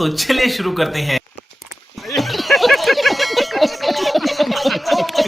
तो चलिए शुरू करते हैं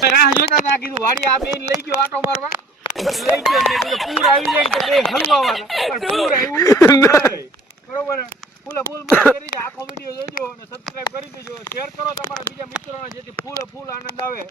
રાહ જોતા હતા કીધું વાડી આ બેન લઈ ગયો આટો મારવા લઈ ગયો ને કીધું પૂર આવી જાય તો બે હલવાવાના પણ પૂર આવ્યું નહીં. બરોબર ફૂલે ફૂલ મત કરી દે આખો વિડીયો જોજો અને સબસ્ક્રાઇબ કરી દેજો શેર કરો તમારા બીજા મિત્રોને જેથી ફૂલે ફૂલ આનંદ આવે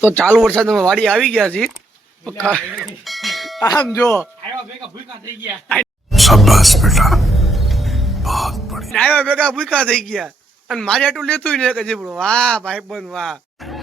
તો ચાલુ વરસાદમાં વાડી આવી ગયા છીએ આમ જો આવ્યા ભેગા ભૂકા થઈ ગયા शाबाश बेटा ભાગ પડે. ડાયવા ભેગા ભૂકા થઈ ગયા. અને મારે આટલું લેતું ને કે જીબડો વાહ ભાઈ બન વાહ.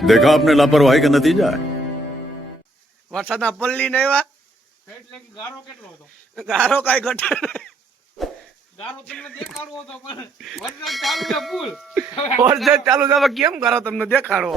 દેખા આપને લાપરવાહી કે નથી જાય? વરસાદના પલ્લી ને આવ્યા એટલે ગારો કેટલો હતો? ગારો કાઈ ઘટે ચાલુ થવા કેમ કરો તમને દેખાડો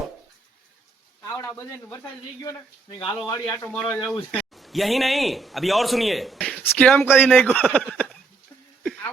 ગાલો વાળી આટો મારવા જવું છે. યહી નહીં અભી ઓર સુનિયે. સ્કેમ કરી નહીં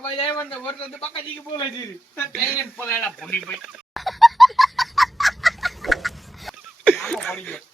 અવાજ આવ્યો ને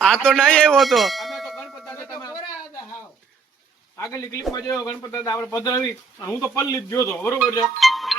આ તો નહીં આવ્યો તો. અમે તો ગણપત દાદા તમે જોયો ગણપત દાદા આપણે પધરાવી. અને હું તો પલ્લી જ ગયો હતો બરોબર છે?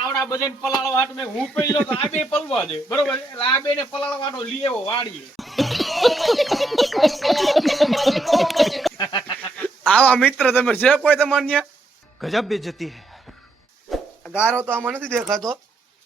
આવડા બધાને પલાળો હાથ મેં હું પહેલો તો આ બે પલવા દે બરોબર એટલે આ બે ને પલાળવાનો લઈ આવ્યો વાડીએ. આવા મિત્ર તમે છે કોઈ તમારે ગજબ બેજતી હે. ગારો તો આમાં નથી દેખાતો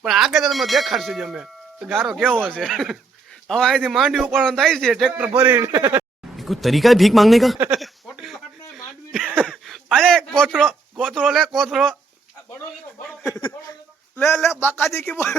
પણ આગળ તમે દેખાડશું જ અમે. ગારો કેવો હશે હવે અહીંથી માંડવી ઉપાડવાનું થાય છે ટ્રેક્ટર ભરીને. કોઈ તરીકા ભીખ માંગને કા? અરે કોથરો કોથરો લે કોથરો લે લે બાકાજી કી બોલ.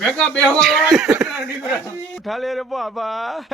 ભેગા બેહવા વાળા ઉઠા રે બાબા.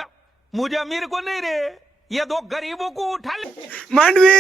મુજા મીર કો નહીં રે. ये दो गरीबों को उठा ले માંડવી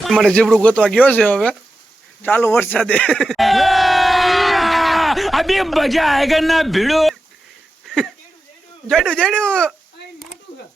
મને જીબડું ગોતવા ગયો છે હવે ચાલુ વરસાદે अभी मजा आएगा ना भिड़ो જડ્યું જડ્યું આ મોટું છે.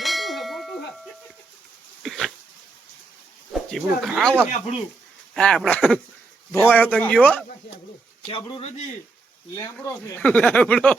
મોટું છે, મોટું છે. જીબડું ખાવા લેબડું. હા આપડા ધોવાયો તંગ ગયો લેબડું નથી લેબડો છે લેબડો.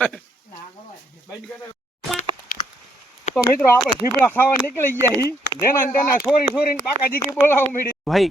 તો મિત્રો આપણે જીબડા ખાવા નીકળી ગયા હી જેના ને તેના સોરી સોરી ને બાકાજી કે બોલાવું મળી भाई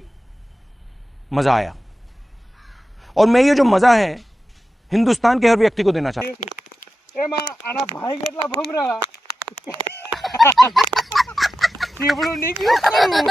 मजा आया और मैं ये जो मजा है हिंदुस्तान के हर व्यक्ति को देना चाहता हूं એમાં આના ભાઈ કેટલા ભમરા જીબડું નીકળ્યું ખરું.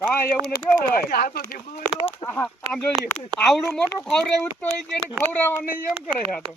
કાંઈ એવું નથી હો ભાઈ આ તો જીબડું જો. આહા, આમ જોજે આવડું મોટું ખવડાવ્યું તો એ કે એને ખવડાવવા નહીં એમ કરે છે આ તો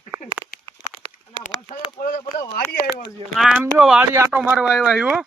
આમ જો વાડી આટો મારવા આવ્યો આવ્યો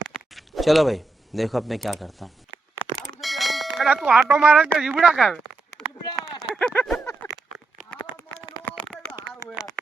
ચલો ભાઈ દેખો અબ ક્યાં કરતા. હું તું આટો મારે કે જીબડા ખાવે?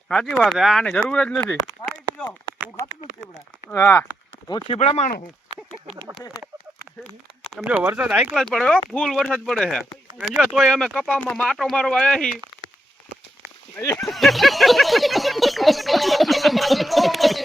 સાચી વાત છે આને જરૂર જ નથી. હા હું છીબડા માણું છું. સમજો વરસાદ આઈકલા જ પડે હો. ફૂલ વરસાદ પડે છે. જો તોય અમે કપામાં માટો મારવા આવ્યા છીએ.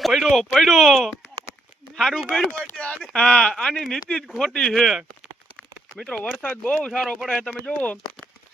पड़ो पड़ो हारू पड़ो हाँ आनी खोटी है मित्रों वरसाद बहु सारो पड़े है ते जो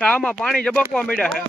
शाह पानी जबकवा मीडिया है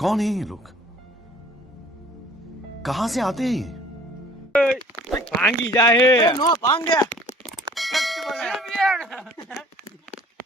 कौन है ये लोग? कहा से आते हैं भांगी जाए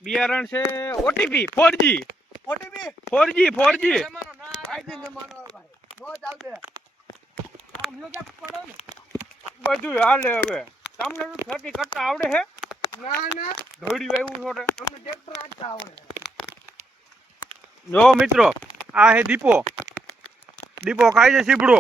बियारण से OTP four G OTP four G, four G. ભાઈથી ન માનો ભાઈ. નો ચાલશે. બધું હાલે હવે તમને શું ખેતી કરતા આવડે છે ના ના ધોડી વાવ્યું છોટે તમને ટ્રેક્ટર હાંકતા આવડે જો મિત્રો આ હે દીપો દીપો ખાય છે સીબડો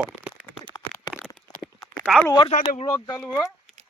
ચાલુ વરસાદે વ્લોગ ચાલુ હો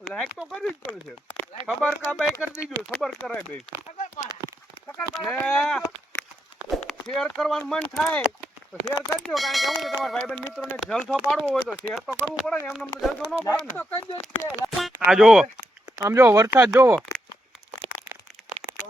લાઈક તો કરવી જ પડશે ખબર કા બે કરી દીધું ખબર કરાય બે શેર કરવાનું મન થાય તો શેર કરજો કારણ કે હું તમારા ભાઈબંધ મિત્રોને જલસો પાડવો હોય તો શેર તો કરવું પડે ને એમને તો જલસો ન પડે ને. આ જોવો આમ જો વરસાદ જોવો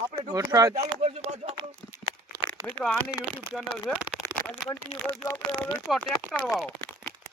આપણે વરસાદ. ચાલુ કરજો પાછો આપણું. મિત્રો આની યુટ્યુબ ચેનલ છે. આજે કન્ટિન્યુ કરજો આપણે હવે. તો ટ્રેક્ટર વાળો.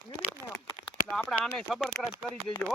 એટલે આપણે આને સબસ્ક્રાઇબ કરી દેજો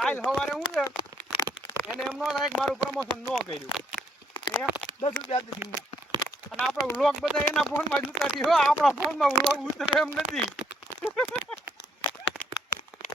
કાલ સવારે હું છે એને એમ ન મારું પ્રમોશન ન કર્યું. એમ? દસ રૂપિયા આપણા વ્લોગ બધા એના ફોનમાં જ ઉતારી હો આપણા ફોનમાં વ્લોગ ઉતરે એમ નથી.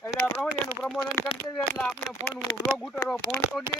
એટલે આપણે એનું પ્રમોશન કરી દઈએ એટલે આપણે ફોન, વ્લોગ ઉતારો, ફોન તો દે.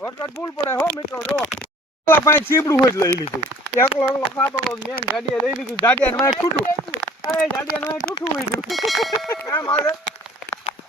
વરસાદ ફૂલ પડે હો મિત્રો, જો. એકલા પાસે ચીબડું હોય લઈ લીધું. એકલો એકલો ખાતો તો મેન ગાડીએ લઈ લીધું. ગાડીયા માં છૂટું અરે ગાડીયા માં છૂટું હોય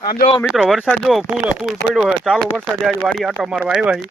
આમ જો મિત્રો, વરસાદ જો ફૂલ ફૂલ પડ્યો હોય ચાલુ વરસાદ આજ વાડી આટો મારવા આવ્યા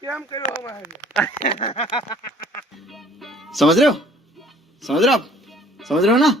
કેમ કર્યો અમારે? समझ रहे हो समझ रहे हो आप समझ रहे हो ना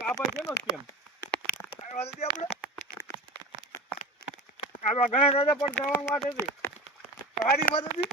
કાપડ છે નો કેમ કાંઈ વાત નથી આપણે આવા ઘણા દાદા પણ જવાની વાત હતી સારી વાત હતી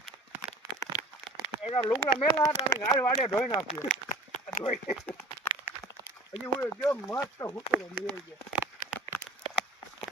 એના લુગડા મેલા હતા અને ગાડી વાડે ધોઈ નાખ્યો ધોઈ. હજી હું કેવો મસ્ત હુતરો લઈ ગયા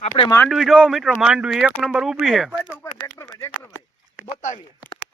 આપણે માંડવી જો મિત્રો માંડવી એક નંબર ઊભી છે ઉપર તો ઉપર ટ્રેક્ટર ભાઈ ટ્રેક્ટર ભાઈ બતાવીએ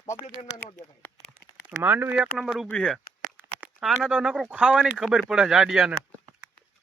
પબ્લિક એમને ન દેખાય માંડવી એક નંબર ઊભી છે. આને તો નકરું ખાવાની જ ખબર પડે જાડિયાને.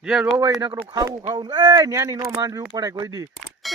જે જોવે નકરું ખાવું ખાવું એ ન્યાની નો માંડવી ઉપાડે કોઈ દી.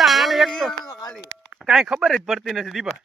આને એક તો કાંઈ ખબર જ પડતી નથી દીપા.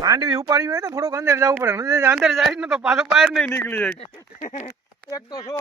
માંડવી ઉપાડી હોય તો થોડુંક અંદર જવું પડે. અંદર જાય ને તો પાછો બહાર નહીં નીકળી જાય. એક તો સો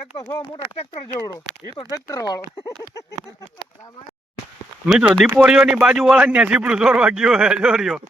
એક તો સો મોટા ટ્રેક્ટર જેવડો. એ તો ટ્રેક્ટર વાળો. મિત્રો દીપોરીઓની બાજુ વાળા ત્યાં સીપડું ચોરવા ગયો હે, જોરિયો.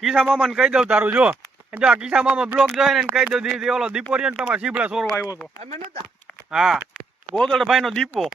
કિસા મામાને કહી દઉં તારું, જો. જો આ કિસ્સામાં બ્લોક જોઈને ને કહી દઉં દીદી ઓલો ને તમારા શીબડા સોરવા આવ્યો હતો અમે નતા હા. ગોદડભાઈ નો દીપો.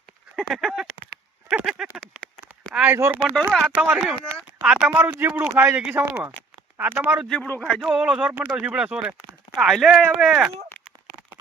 આ સોરપંટો આ તમારું આ તમારું જીબડું ખાય છે કિસ્સામાં. આ તમારું જીબડું ખાય. જો ઓલો સોરપંટો જીબડા સોરે. આ લે હવે.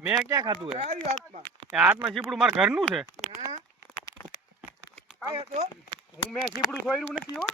મેં ક્યાં ખાધું હે હાથમાં જીબડું મારા ઘરનું છે. હું. મેં જીબડું સોયરું નથી હો.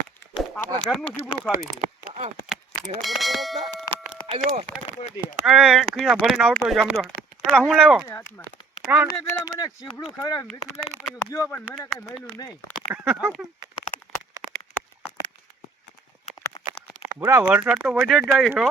આપણે ઘરનું જીબડું ખાવી છે. હા ઘરે બનાવો તો આયો ટ્રેક્ટર પલટી એ ખીસા ભરીને આવતો જ. સમજો એટલે હું લેવો હાથમાં. કાણ તમને પેલા મને એક સીભડું ખવડાવ્યું મીઠું લાગ્યું પછી ગયો પણ મને કઈ મળ્યું નહીં. બુરા વરસાદ તો વધે જ જાય છે હો.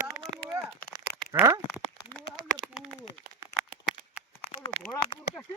આવવાનું હે? હા પૂર આવને પૂર ઓલું ઘોડાપુર? કે છે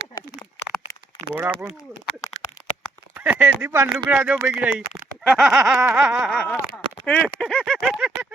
ઘોડાપુર દીપાન લુગડા જો બગડાઈ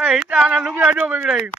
એ હિતાના લુગડા જો બગડાઈ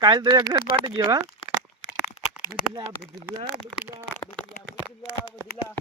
કાલ તો એક પાટી ગયો હા. બદલા બદલા બદલા બદલા બદલા બદલા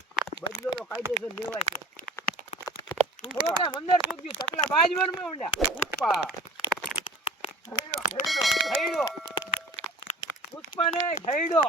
બદલો તો કાયદેસર લેવાય છે અંદર શોધ્યું તકલા બાજવાનું ઊંડા પુષ્પા થઈડો પુષ્પા ને થઈડો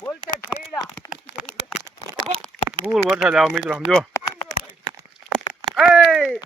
બોલતે થઈડા ફૂલ વરસાદ આવો મિત્રો સમજો એ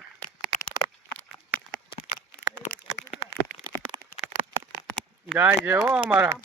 જાય છે હો અમારા.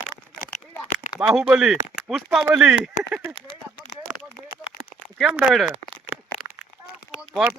બાહુબલી પુષ્પાબલી. કેમ ડરે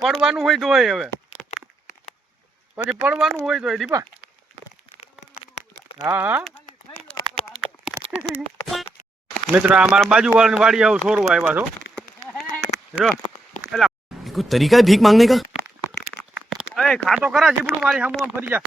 પડવાનું હોય તો હોય હવે. પછી પડવાનું હોય તો દીપા. હા હા. મિત્રો અમારા બાજુ વાળાની વાડી આવું છોરવા આવ્યા છો. જો. એટલે કોઈ તરીકા ભીખ માંગને કા? એ ખાતો કરા જીપડું મારી સામુ ફરી જા.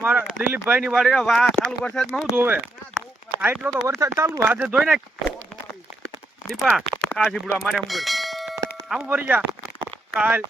અમારા દિલીપભાઈ ની વાડી વાહ ચાલુ વરસાદમાં હું ધોવે. આટલો તો વરસાદ ચાલુ હાથે ધોઈ નાખ દીપા ખા ચીપડું મારે આમ આમ ફરી જા. કાલ.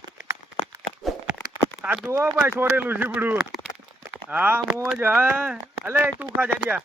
ખાતું હો ભાઈ છોરેલું સીપડું હા મોજ હા. અલે તું ખા જાડિયા.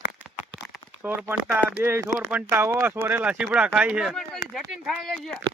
સોર પંટા બે સોર પંટા ઓ સોરેલા સીપડા ખાઈ છે. જટીન ખાઈ જાય છે.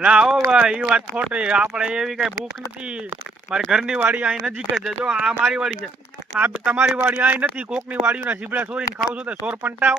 ના હો ભાઈ એ વાત ખોટી. આપણે એવી કઈ ભૂખ નથી. મારી ઘરની વાડી અહીં નજીક જ જો, આ મારી વાડી છે. આ તમારી વાડી અહીં નથી. કોકની વાડીના સીબડા ચોરીને ખાવ છો તો સોર પંટાવ.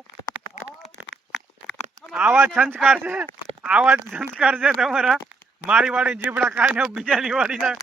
આવા સંસ્કાર છે. આવા સંસ્કાર છે તમારા. મારી વાડી જીબડા ખાઈને બીજાની વાડીના.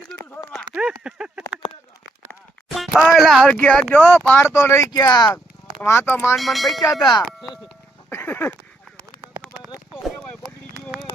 અલા હરકી જો, પાડતો નહીં ક્યાં. વાં માન માન બચ્યા હતા.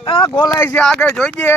આ ગોલાય છે આગળ જોઈજે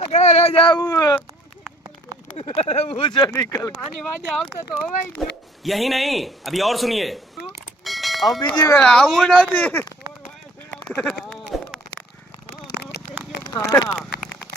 આગળ જાવું હું જો નીકળ આની વાજે આવતો તો હવાઈ ગયો यही नहीं अभी और सुनिए હવે બીજી વાર આવું નથી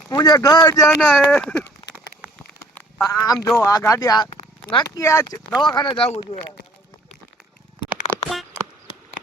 मुझे घर जाना है આમ જો આ ગાડી આ નાખી આ જ દવાખાને જવું જોઈએ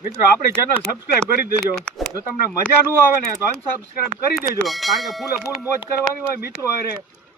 મિત્રો આપણી ચેનલ સબસ્ક્રાઇબ કરી દેજો. જો તમને મજા ન આવે ને તો અનસબસ્ક્રાઇબ કરી દેજો. કારણ કે ફૂલે ફૂલ મોજ કરવાની હોય મિત્રો અરે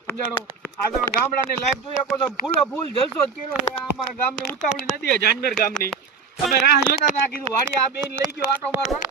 સમજાણો? આ તમે ગામડાની લાઈફ જોઈ શકો છો. ફૂલે ફૂલ જલસો જ કર્યો છે. આ અમારા ગામની ઉતાવળી નદી છે જાનમેર ગામની. તમે રાહ જોતા હતા કીધું વાડી આ બેન લઈ ગયો આટો મારવા.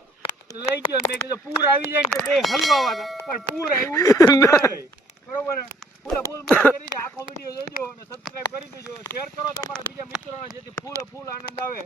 લઈ ગયો મેં કીધું પૂર આવી જાય ને તો બે હલવાવા હતા. પણ પૂર આવ્યું નહીં. બરોબર ફૂલે ફૂલ કરી આખો વીડિયો જોજો અને સબસ્ક્રાઇબ કરી દેજો. શેર કરો તમારા બીજા મિત્રોને જેથી ફૂલે ફૂલ આનંદ આવે.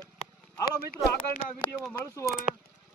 હાલો મિત્રો આગળના વિડીયોમાં મળશું હવે.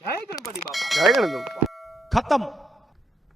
જય ગણપતિ બાપા. જય ગણપતિ ખતમ.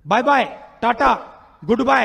Bye bye tata goodbye